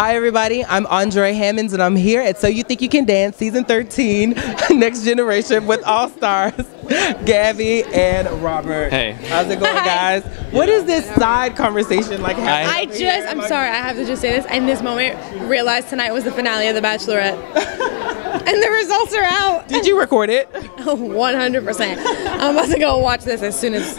Hi, everybody. I'm Andre Hammonds, and I'm here at So You Think You Can Dance, Season 13, Next Generation with All Stars, Gabby and Robert. Hey. How's it going, guys? What is this side conversation like? I- I just, I'm sorry, I have to just say this. In this moment, realized tonight was the finale of The Bachelorette. and the results are out. Did you record it? 100%. I'm about to go watch this as soon as,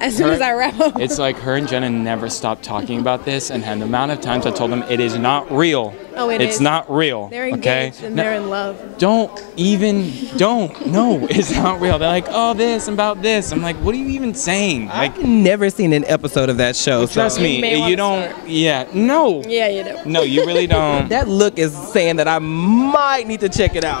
as soon as I wrap up. It's like her and Jenna never stopped talking about this, and the amount of times I told them it is not real. Oh, it it's is. not real. They're okay? and No, they're in love. don't even don't. No, it's not real. They're like, oh, this about this. I'm like, what are you even saying? Like, I've never seen an episode of that show. so- trust me, may wanna you don't. start. Yeah, no, Yeah, you don't. no, you really don't. That look is saying that I might need to check it out.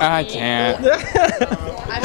I can't. I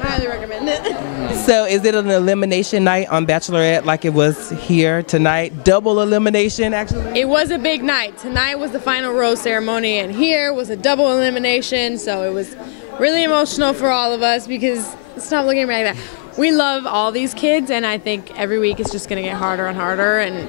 highly recommend it. So, is it an elimination night on Bachelorette like it was here tonight? Double elimination, actually? It was a big night. Tonight was the final rose ceremony, and here was a double elimination. So it was really emotional for all of us because stop looking at me like that. We love all these kids, and I think every week it's just going to get harder and harder. And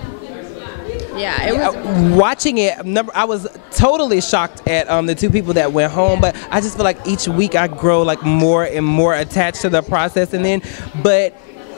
yeah, it was. Watching it, number I was totally shocked at um, the two people that went home, but I just feel like each week I grow like more and more attached to the process. And then, but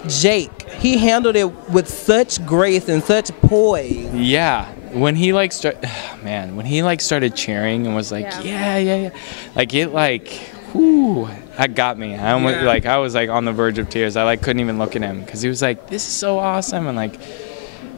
Jake, he handled it with such grace and such poise. Yeah, when he like start, man, when he like started cheering and was like, Yeah. yeah, yeah, yeah, like it like, whoo, that got me. I almost Yeah. like I was like on the verge of tears. I like couldn't even look at him because he was like, this is so awesome, and like,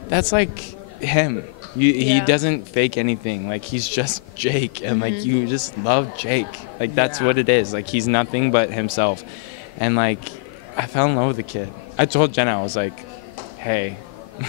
that's like him. You, He doesn't fake anything. Like he's just Jake, and like you mm-hmm. just love Jake. Like that's Yeah. what it is. Like he's nothing but himself, and like I fell in love with the kid. I told Jenna, I was like, hey.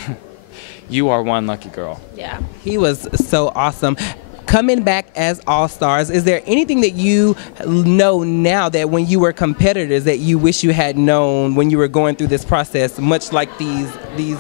You are one lucky girl. Yeah. He was so awesome. Coming back as all stars, is there anything that you know now that when you were competitors that you wish you had known when you were going through this process, much like these these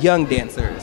young dancers?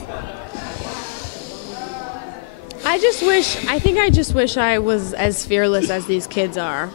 I just wish, I think I just wish I was as fearless as these kids are.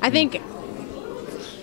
I think,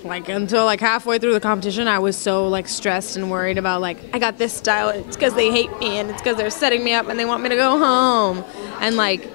like, until like halfway through the competition, I was so like stressed and worried about, like, I got this style, it's because they hate me and it's because they're setting me up and they want me to go home. And like,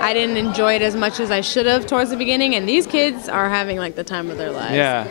I didn't enjoy it as much as I should have towards the beginning. And these kids are having like the time of their lives. Yeah.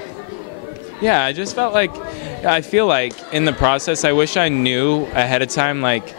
Yeah, I just felt like I feel like in the process I wish I knew ahead of time like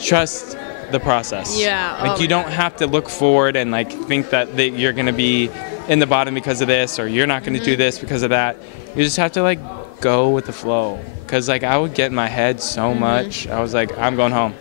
trust the process. Yeah, Like oh you don't have to look forward and like think that, that you're going to be in the bottom because of this or you're not going to Mm-hmm. do this because of that. You just have to like go with the flow cuz like I would get in my head so Mm-hmm. much. I was like I'm going home.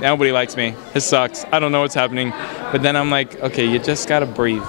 Nobody likes me. This sucks. I don't know what's happening. But then I'm like, okay, you just got to breathe.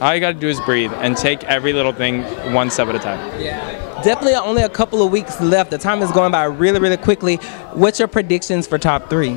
All you got to do is breathe and take every little thing one step at a time. Yeah. Definitely only a couple of weeks left. The time is going by really, really quickly. What's your predictions for top three?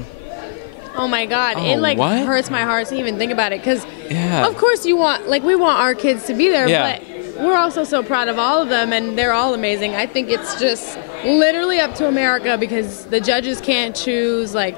Oh my God! Oh, it like what? hurts my heart to even think about it because, Yeah. of course, you want like we want our kids to be there, Yeah. but we're also so proud of all of them, and they're all amazing. I think it's just literally up to America because the judges can't choose. Like,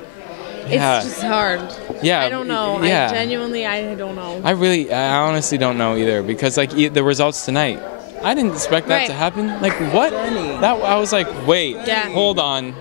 it's just hard. Yeah. I don't know. Yeah. I genuinely, I don't know. I really, I honestly don't know either because like e- the results tonight, I didn't expect that Right. to happen. Like what? That I was like, wait, Yeah. hold on,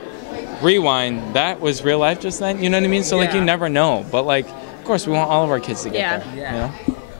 rewind. That was real life just then. You know what I mean? So like you never know. But like, of course, we want all of our kids to get Yeah. there. You know?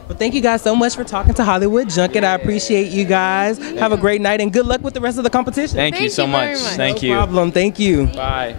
Well, thank you guys so much for talking to Hollywood Junket. I appreciate you guys. Have a great night and good luck with the rest of the competition. Thank, you so you much. much. Thank no you. No problem. Thank you. Bye.